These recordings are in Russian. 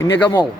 Мегамол.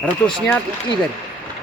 Ратушняк Игорь.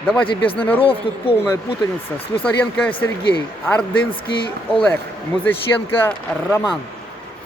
Давайте без номеров, тут полная путаница. Слюсаренко Сергей, Ордынский Олег, Музыченко Роман,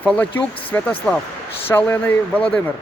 Фалатюк Святослав, Шалений Володимир,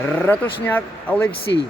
Ратушняк Олексій,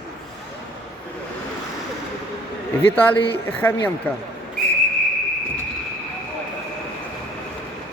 Віталій Хаменко,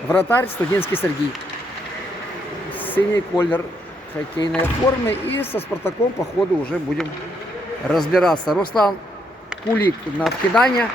Вратарь Студенческий Сергей. Синий колер хоккейной формы. И со Спартаком по ходу уже будем разбираться. Руслан Кулик на вкидання.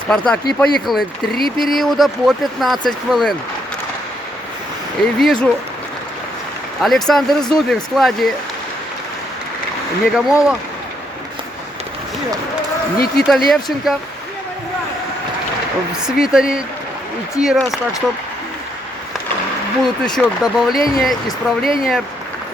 Спартак. І поїхали. Три періоди по 15 хвилин. І вижу Олександр Зубик в складі Мегамола. Никита Левченко в свитере и Тирос. Так что будут еще добавления, исправления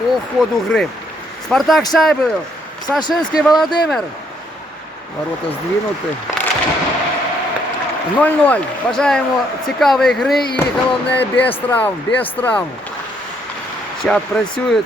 по ходу игры. Спартак шайбою. Сашинский Володимир. Ворота здвинуты. 0-0. Бажаємо цікавої гри і головне без травм. Без травм. Чат працює.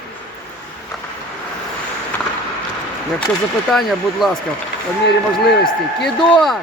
Якщо запитання, будь ласка, по мірі можливості. Кідок!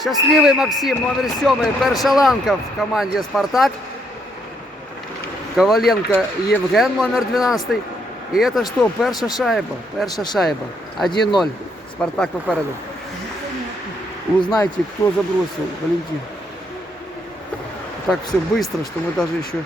Щасливий Максим, номер 7, перша ланка в команді Спартак. Коваленко Євген, номер 12. І це що? Перша шайба. Перша шайба. 1-0. Спартак попереду. Узнайте, кто забросил, Валентин. Так все быстро, что мы даже еще...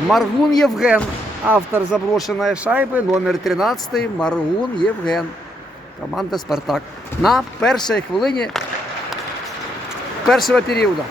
Маргун Євген, автор заброшенной шайби, номер 13, Маргун Євген. Команда Спартак. На першій хвилині першого періоду.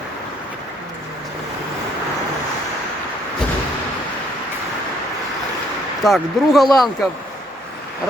Так, друга ланка.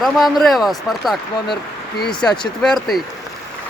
Роман Рева, Спартак, номер 54.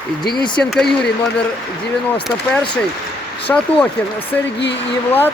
І Денисенко Юрій, номер 91. Шатохін Сергій і Влад.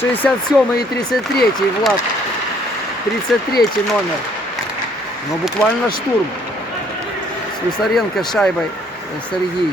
67 і 33 Влад. 33 номер. Ну, буквально штурм. Слюсаренко шайбой Сергій.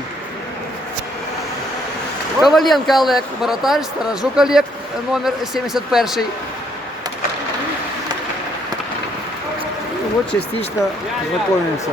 Коваленко Олег, воротарь, Сторожук Олег, номер 71. Вот частично знакомимся.